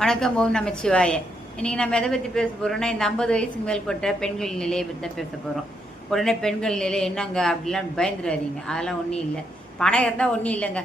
வணக்கம் ஓம் நமச்சிவாய. இன்றைக்கி நம்ம எதை பற்றி பேச போகிறோம்னா இந்த ஐம்பது வயசுக்கு மேற்பட்ட பெண்கள் நிலையை பற்றி தான் பேச போகிறோம் உடனே பெண்கள் நிலை என்னங்க அப்படிலாம் பயந்துடாதீங்க. அதெல்லாம் ஒன்றும் இல்லை. பணம் இருந்தால் ஒன்றும் இல்லைங்க.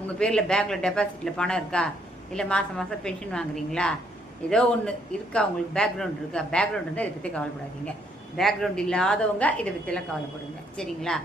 உங்கள் பேரில் பேங்க்கில் டெபாசிட்டில் பணம் இருக்கா? இல்லை மாதம் மாதம் பென்ஷன் வாங்குறீங்களா? ஏதோ ஒன்று இருக்கா? உங்களுக்கு பேக்ரவுண்ட் இருக்கா? பேக்ரவுண்ட் இருந்தால் இதை பற்றி கவலைப்படாதீங்க. பேக்ரவுண்ட் இல்லாதவங்க இதை பற்றிலாம் கவலைப்படுங்க. சரிங்களா?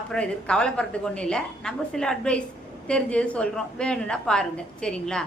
அப்புறம் இது கவலைப்படுறதுக்கு ஒன்றும் இல்லை. நம்ம சில அட்வைஸ் தெரிஞ்சது சொல்கிறோம் வேணும்னா பாருங்கள் சரிங்களா?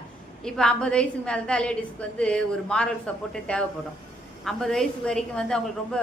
இப்போ ஐம்பது வயசுக்கு மேலே தான் லேடிஸ்க்கு வந்து ஒரு மாரல் சப்போர்ட்டே தேவைப்படும். ஐம்பது வயசு வரைக்கும் வந்து அவங்களுக்கு ரொம்ப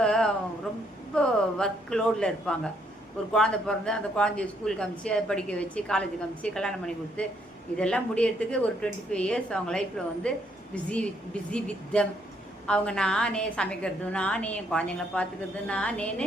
ரொம்ப ஒர்க் லோடில் இருப்பாங்க. ஒரு குழந்தை பிறந்து அந்த குழந்தைய ஸ்கூலுக்கு அமிச்சு அதை படிக்க வச்சு காலேஜுக்கு அமிச்சு கல்யாணம் பண்ணி கொடுத்து இதெல்லாம் முடியறதுக்கு ஒரு டுவெண்ட்டி ஃபைவ் இயர்ஸ் அவங்க லைஃப்பில் வந்து பிஸி பிஸி வித் தம் அவங்க நானே சமைக்கிறது நானே என் குழந்தைங்கள பார்த்துக்கிறது நானேன்னு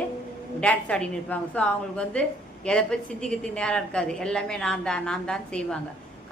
டான்ஸ் ஆடின்னு இருப்பாங்க. ஸோ அவங்களுக்கு வந்து எதை பற்றி சிந்திக்கிறதுக்கு நேரம் இருக்காது. எல்லாமே நான் தான் நான் தான் செய்வாங்க.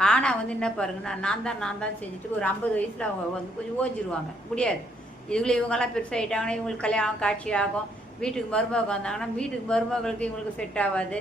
ஆனால் வந்து என்ன பாருங்கன்னா நான் தான் நான் தான் செஞ்சுட்டு ஒரு ஐம்பது வயசில் அவங்க வந்து கொஞ்சம் ஓஞ்சிருவாங்க. முடியாது. இதுக்குள்ள இவங்கெல்லாம் பெருசாகிட்டாங்கன்னா இவங்களுக்கு கல்யாணம் காட்சி ஆகும். வீட்டுக்கு மருமக வந்தாங்கன்னா வீட்டுக்கு மருமகளுக்கு இவங்களுக்கு செட் ஆகாது.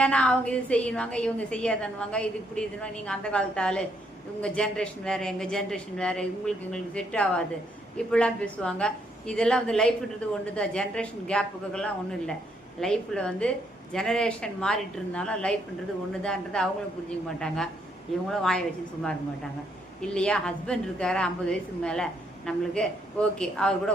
ஏன்னா அவங்க இது செய்யணுவாங்க இவங்க செய்யாதன்னுவாங்க. இது இப்படி இதுனா நீங்கள் அந்த காலத்து ஆள். உங்கள் ஜென்ரேஷன் வேறு எங்கள் ஜென்ரேஷன் வேறு. இவங்களுக்கு எங்களுக்கு செட் ஆகாது. இப்படிலாம் பேசுவாங்க. இதெல்லாம் வந்து லைஃப்ன்றது ஒன்று தான் ஜென்ரேஷன் கேப்புக்கெல்லாம் ஒன்றும் இல்லை. லைஃப்பில் வந்து ஜெனரேஷன் மாறிட்டு இருந்தாலும் லைஃப்ன்றது ஒன்று தான்ன்றது அவங்களும் புரிஞ்சிக்க மாட்டாங்க. இவங்களும் வாயை வச்சு சும்மா இருக்க மாட்டாங்க. இல்லையா? ஹஸ்பண்ட் இருக்காரு ஐம்பது வயசுக்கு மேலே. நம்மளுக்கு ஓகே அவர் கூட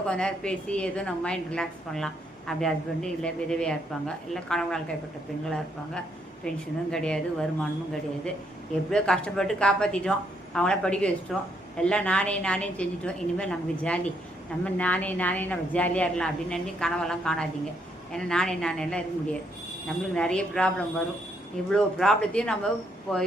கொஞ்ச நேரம் பேசி ஏதோ நம்ம மைண்ட் ரிலாக்ஸ் பண்ணலாம். அப்படி ஹஸ்பண்டு இல்லை விதவையாக இருப்பாங்க. இல்லை கணவனால் கைப்பட்ட பெண்களாக இருப்பாங்க. பென்ஷனும் கிடையாது வருமானமும் கிடையாது. எப்படியோ கஷ்டப்பட்டு காப்பாற்றிட்டோம் அவங்கள படிக்க வச்சிட்டோம். எல்லாம் நானே நானே செஞ்சுட்டோம். இனிமேல் நமக்கு ஜாலி நம்ம நானே நானே நம்ம ஜாலியாக இருக்கலாம் அப்படின்னு நினைச்சு கனவெல்லாம் காணாதீங்க. ஏன்னா நானே நானே எல்லாம் இருக்க முடியாது. நம்மளுக்கு நிறைய ப்ராப்ளம் வரும். இவ்வளோ ப்ராப்ளத்தையும் நம்ம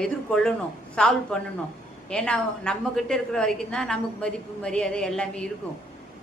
எதிர்கொள்ளணும் சால்வ் பண்ணணும். ஏன்னா நம்மக்கிட்ட இருக்கிற வரைக்கும் தான் நமக்கு மதிப்பு மரியாதை எல்லாமே இருக்கும்.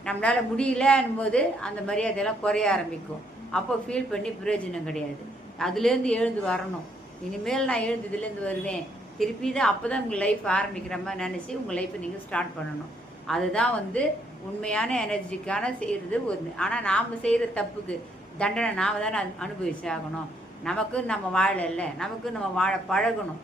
நம்மளால் முடியலன்னும்போது அந்த மரியாதையெல்லாம் குறைய ஆரம்பிக்கும். அப்போ ஃபீல் பண்ணி பிரயோஜனம் கிடையாது. அதுலேருந்து எழுந்து வரணும். இனிமேல் நான் எழுந்து இதுலேருந்து வருவேன். திருப்பி தான் அப்போ தான் உங்கள் லைஃப் ஆரம்பிக்கிற மாதிரி நினச்சி உங்கள் லைஃப்பை நீங்கள் ஸ்டார்ட் பண்ணணும். அதுதான் வந்து உண்மையான எனர்ஜிக்கான செய்கிறது ஒன்று ஆனால் நாம் செய்கிற தப்புக்கு தண்டனை நாம் தானே அனுபவிச்சாகணும் நமக்கு நம்ம வாழல நமக்கு நம்ம வாழ பழகணும்.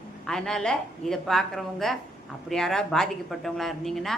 அதனால் இதை பார்க்குறவங்க அப்படி யாராவது பாதிக்கப்பட்டவங்களா இருந்தீங்கன்னா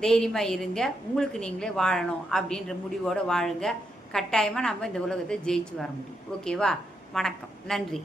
தைரியமாக இருங்க. உங்களுக்கு நீங்களே வாழணும் அப்படின்ற முடிவோடு வாழுங்க. கட்டாயமாக நம்ம இந்த உலகத்தை ஜெயிச்சு வர முடியும். ஓகேவா? வணக்கம். நன்றி.